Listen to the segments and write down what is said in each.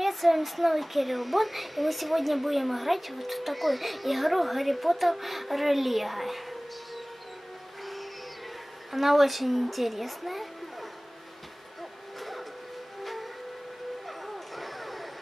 привет, с вами снова Кирилл Бон, и мы сегодня будем играть вот в такую игру Гарри Поттер Ролега. Она очень интересная.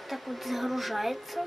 Так вот загружается.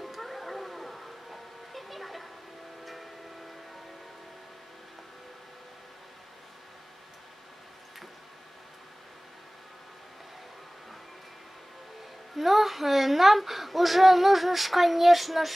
Но э, нам уже нужно, конечно ж,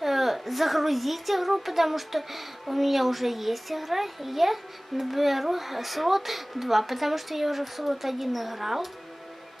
э, загрузить игру, потому что у меня уже есть игра. Я наберу слот 2, потому что я уже в слот 1 играл.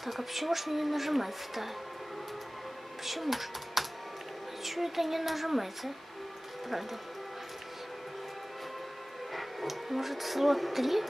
Так, а почему же не нажимается-то? Почему же? А что это не нажимается? Правда. Может слот 3?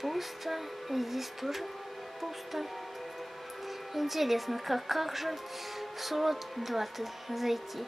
Пусто. Здесь тоже пусто. Интересно, как, как же в слот 2 зайти?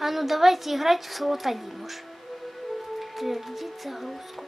А ну давайте играть в слот 1 уж. Подтвердить загрузку.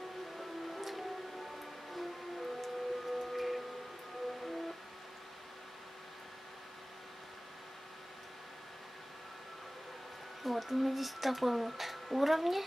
Вот, мы здесь в таком вот уровне.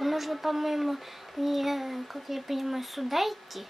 Нужно, по-моему, мне, как я понимаю, сюда идти.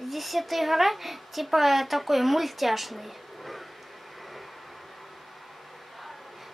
Здесь эта игра типа такой мультяшный.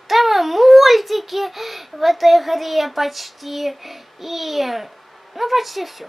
Там и мультики в этой игре почти. И, ну, почти все.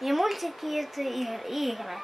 И мультики это и игра.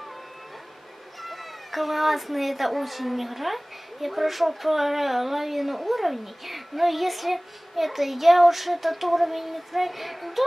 Классная это очень игра. Я прошел половину уровней, но если это я уж этот уровень не пройду,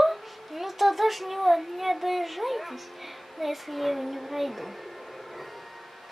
ну тогда же не, не доезжайтесь, но если я его не пройду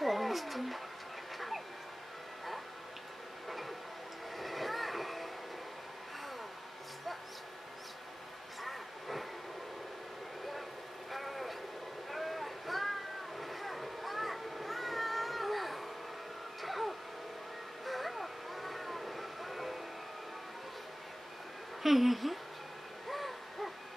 полностью.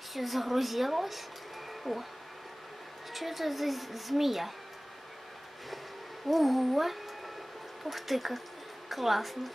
Все загрузилось. О, что это за змея? Ого! Ух ты, как классно.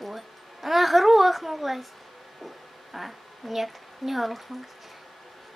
Ой, она грохнулась. А, нет, не грохнулась.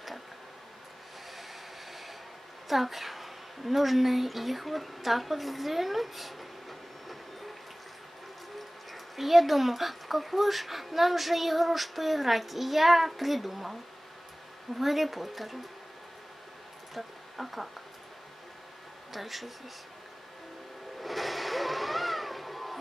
Так. Так, нужно их вот так вот сдвинуть. Я думал, в какую ж нам же игру ж поиграть. И я придумал. В Гарри Поттера. Так, а как? Дальше здесь.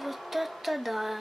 Вот это да.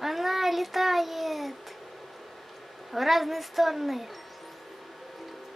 Она летает в разные стороны.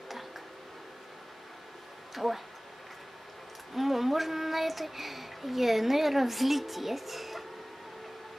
Так. Ой можно на этой, наверное, взлететь.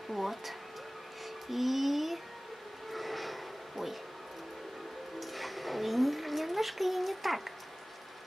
Вот. И... Ой. Ой, немножко я не так.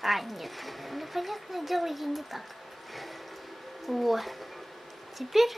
А, нет. Ну, понятное дело, я не так. Вот. Теперь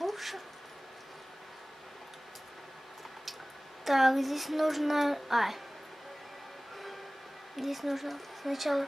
лучше. Так, здесь нужно... А. Здесь нужно сначала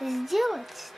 сделать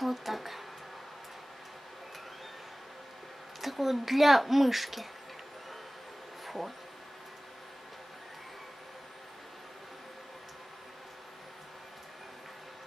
вот так. Такой вот для мышки. Вот.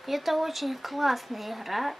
Это очень классная игра.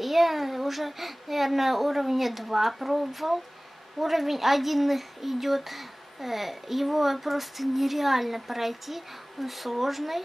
Я уже, наверное, уровня 2 пробовал. Уровень 1 идет. Э, его просто нереально пройти. Он сложный.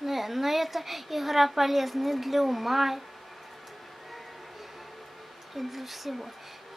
Но эта игра полезная для ума, и для всего.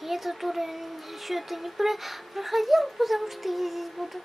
И этот уровень еще это не про проходил, потому что я здесь буду...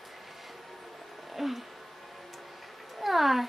А,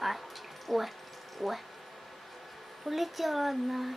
а, ой, ой. Улетела одна.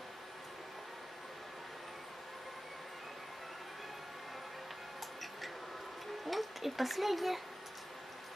Вот и последняя.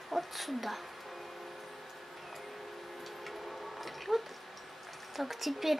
вот сюда. Вот. Так, теперь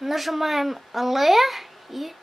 нажимаем Л и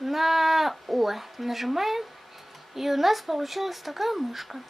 на О нажимаем. И у нас получилась такая мышка.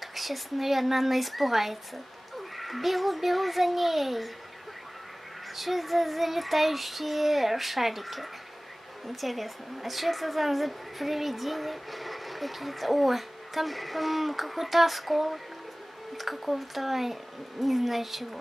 Так, сейчас, наверное, она испугается. Бегу, бегу за ней. Что за летающие шарики? Интересно. А что это там за привидения какие-то? О, там, по какой-то осколок. От какого-то, не знаю чего.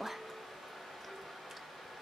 О.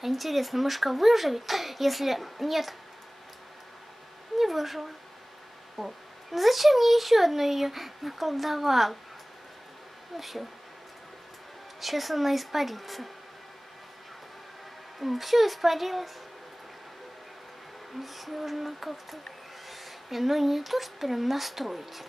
А интересно, мышка выживет? Если нет, не выжила. О. Ну зачем мне еще одну ее наколдовал? Ну все. Сейчас она испарится. Все испарилось. Здесь нужно как-то... Ну, не то, что прям настроить.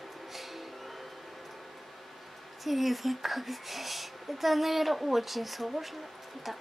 Интересно, как здесь. Это, наверное, очень сложно. Так.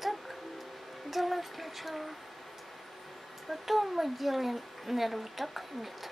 Так делаем сначала. Потом мы делаем, наверное, вот так. Нет.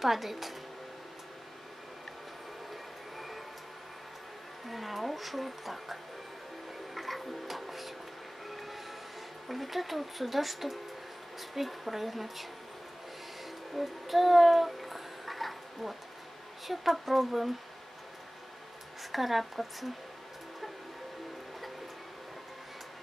Падает. Ну уж вот так. Вот так все. Вот это вот сюда, чтобы успеть прыгнуть. Вот так. Вот. Все попробуем скарабкаться.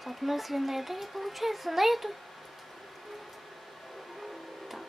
Так, ну на эту не получается, на эту. Так.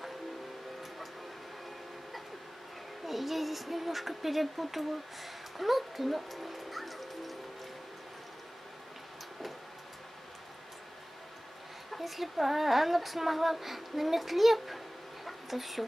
Я здесь немножко перепутываю кнопки, но Если бы она смогла на метле, это все,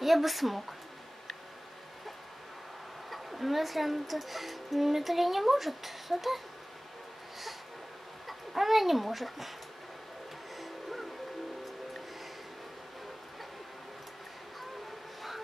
я бы смог. Но если она на метле не может, то да, она не может.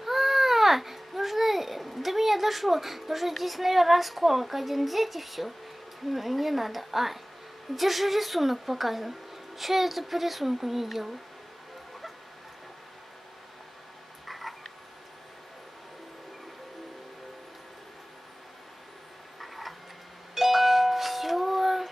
А, нужно, до меня дошло, нужно здесь, наверное, осколок один взять и все. Не надо. А, где же рисунок показан? Что я по рисунку не делаю? Все.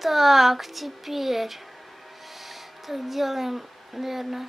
Так, теперь так делаем, наверное,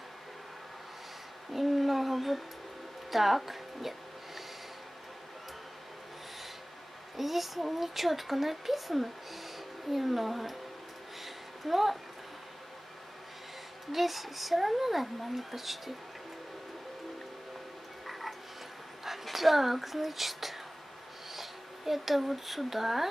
немного вот так. Нет. Здесь не четко написано немного. Но здесь все равно нормально почти. Так, значит, это вот сюда.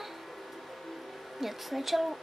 Нет, сначала...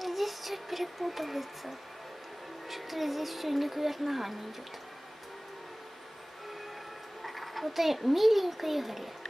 Здесь все перепутывается. Что-то здесь все не идет. В этой миленькой игре.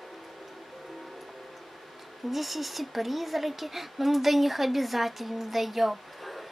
Здесь есть и призраки, но мы до них обязательно дойдем.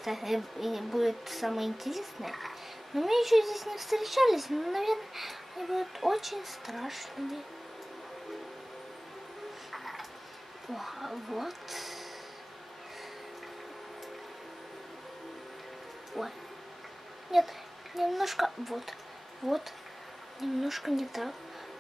Это будет самое интересное. Но мы еще здесь не встречались, но, наверное, они будут очень страшными. О, а вот. Ой. Нет, немножко... Вот. Вот. Немножко не так.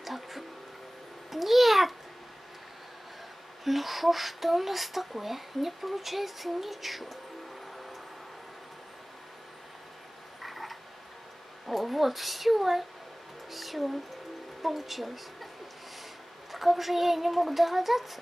Так вот. Нет! Ну что, что у нас такое? Не получается ничего. О, вот, все. Все. Получилось. Как же я не мог догадаться,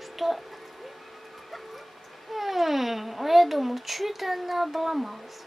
что... А я думал, что это она обломалась.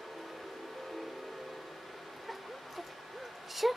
Все.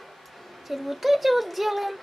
Теперь вот эти вот делаем.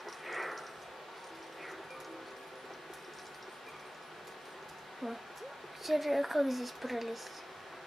теперь э, как здесь пролезть?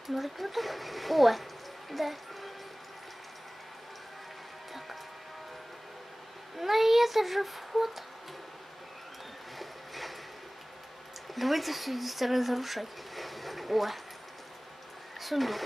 Может вот так? О, да. Так. Ну, Но это же вход. Давайте все здесь разрушать. О, сундук.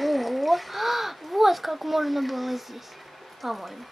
Ого, а, вот как можно было здесь, по-моему.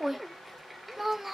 Ой, ну, мама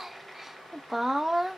упала.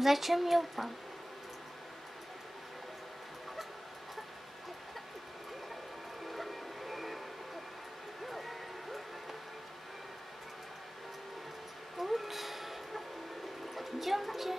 Зачем я упал? Вот. Идемте.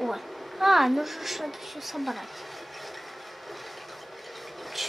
Ой. А, нужно что-то еще собрать.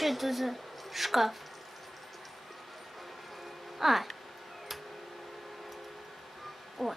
Что это за шкаф? А. Ой.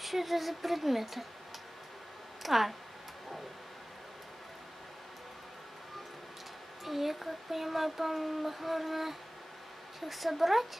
Что это за предметы? А. Я как понимаю, по-моему, их нужно всех собрать?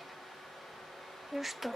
Или что?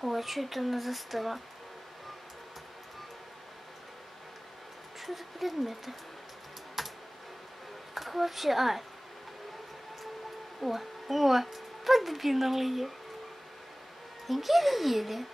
Ой, а что это она застыла? Что за предметы? Как вообще? А. О, о, подвинул ее. Еле-еле.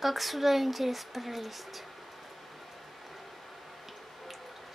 Как сюда интересно пролезть?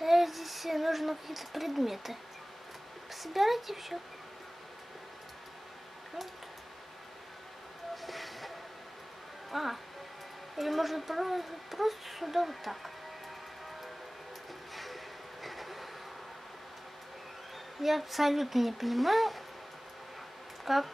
Наверное, здесь нужно какие-то предметы. Собирать и все. А, или можно просто сюда вот так. Я абсолютно не понимаю, как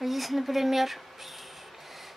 здесь, например,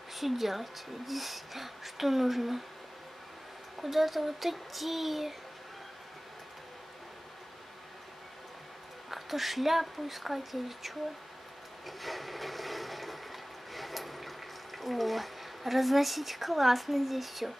все делать. Здесь что нужно? Куда-то вот идти. Как-то шляпу искать или что. О, разносить классно здесь все.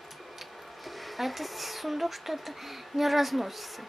А это сундук что-то не разносится.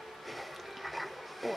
О,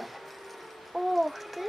ох ты,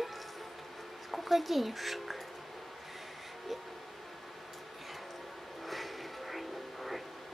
сколько денежек.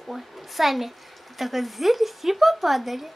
Ой, сами так отзелись и попадали.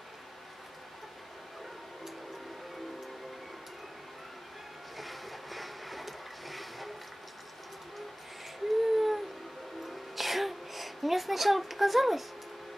Сначала показалось,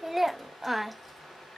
или... А,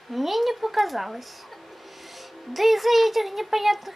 мне не показалось. Да из-за этих непонятных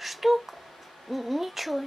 штук ничего.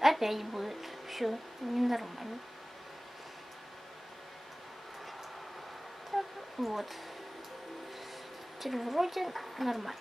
Опять будет все ненормально. Так, вот. Теперь вроде нормально.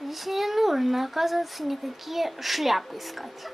Здесь не нужно, оказывается, никакие шляпы искать.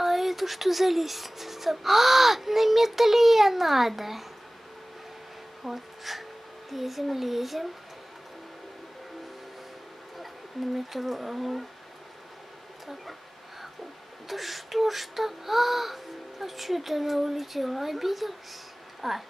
А это что за лестница? А, на метле надо. Вот. Лезем, лезем. На метро. Так. Да что ж там? А, а что это она улетела? Обиделась? А.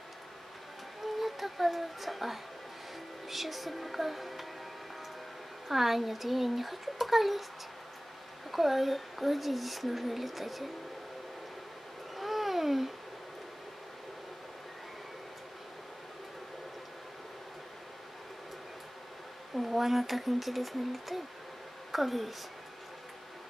Нет, оказывается. А. Сейчас я пока... А, нет, я не хочу пока лезть. Где здесь нужно летать? О, она так интересно летает. Как здесь?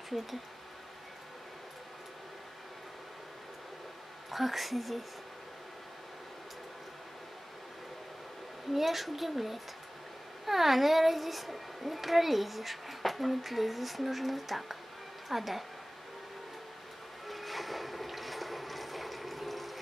Что это? Как здесь? Меня аж удивляет. А, наверное, здесь не пролезешь. На метле здесь нужно так. А, да.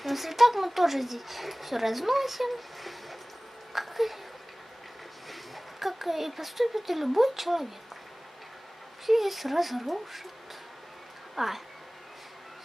Но если так мы тоже здесь все разносим. Как и, как и поступит и любой человек. Все здесь разрушит. А,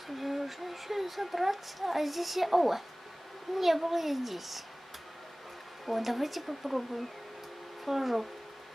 сюда нужно еще забраться. А здесь я... О, не было я здесь. О, давайте попробуем флажок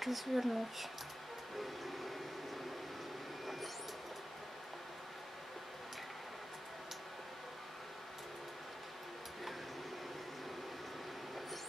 развернуть.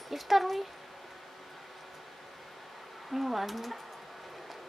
И второй. Ну ладно.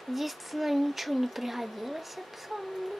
Здесь нам ничего не пригодилось абсолютно.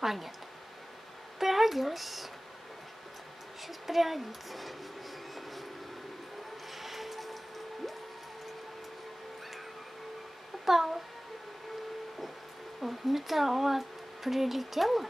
А, нет. Пригодилось. Сейчас пригодится. Упала. О, металла прилетела.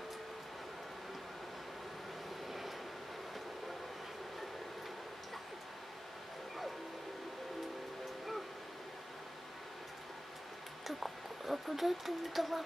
Куда это металла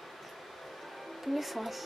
понеслась?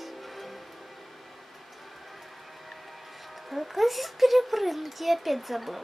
Как здесь перепрыгнуть? Я опять забыл.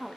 А.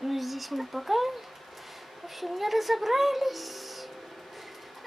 Ну, здесь мы пока, в общем, не разобрались.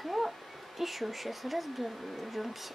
Ну, еще сейчас разберемся.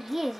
Что она лезет?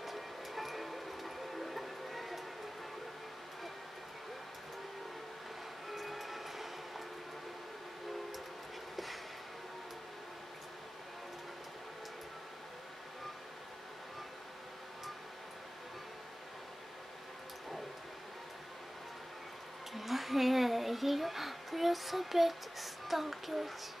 Ее придется опять сталкивать.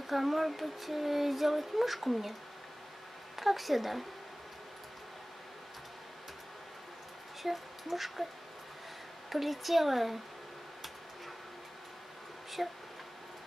Так, а может быть э, сделать мышку мне? Как всегда. Все, мышка полетела. Все,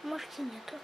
мышки нету.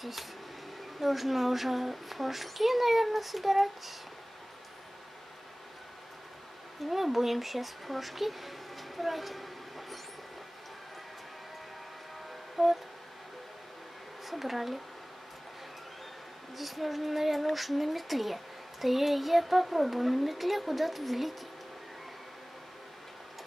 Здесь нужно уже флажки, наверное, собирать. Мы будем сейчас флажки брать. Вот. Собрали. Здесь нужно, наверное, уж на метле. Да я, я попробую на метле куда-то взлететь.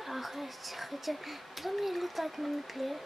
А хотя, хотя, куда мне летать на метле?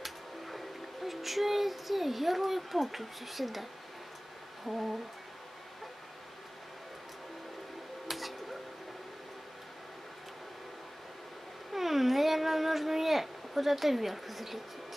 Ну что эти герои путаются всегда? О. М, наверное, нужно мне куда-то вверх залететь.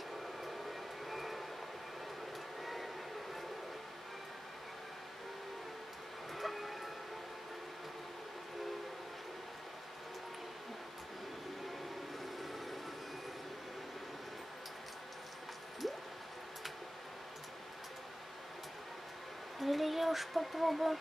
Или я уж попробую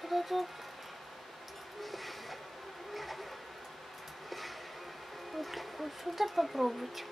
куда-то... Вот, вот сюда попробовать.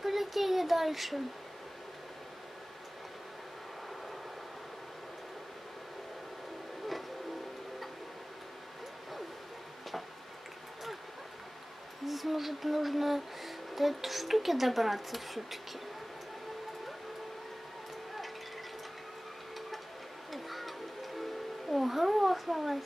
Полетели дальше. Здесь, может, нужно до этой штуки добраться все-таки. О, грохнулась.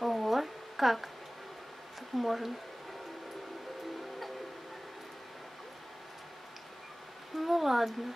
Ого, как? Так можно. Ну ладно.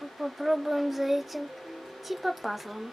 Мы попробуем за этим типа пазлом.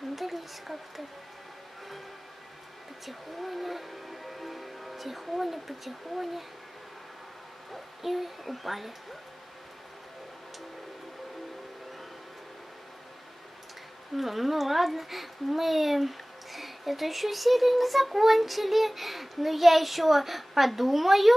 Надались как-то. Потихоньку. Тихоня, потихоня. И упали. Ну, ну ладно, мы эту еще серию не закончили, но я еще подумаю,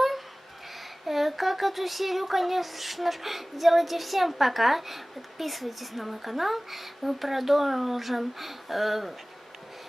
э, как эту серию, конечно же, сделайте. Всем пока, подписывайтесь на мой канал, мы продолжим э,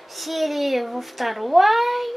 серии во второй.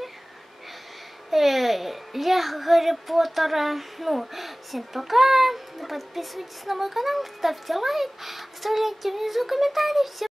Э, Лего Гарри Поттера. Ну, всем пока. Подписывайтесь на мой канал, ставьте лайк, оставляйте внизу комментарии. Всем